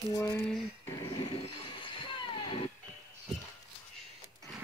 Where?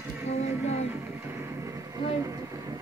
Oh my god. Please,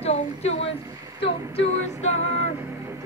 don't do it! Don't do it, sir!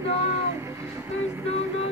No! There's no, no!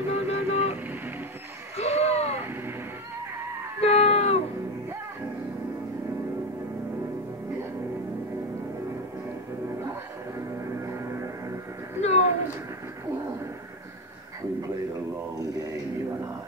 We played a long game, you and I.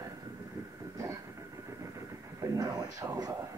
But now it's over.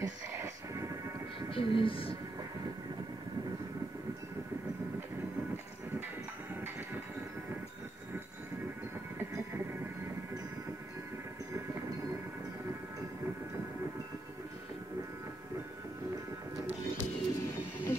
Yes. It is.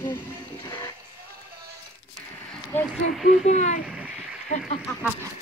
Let's go goodbye.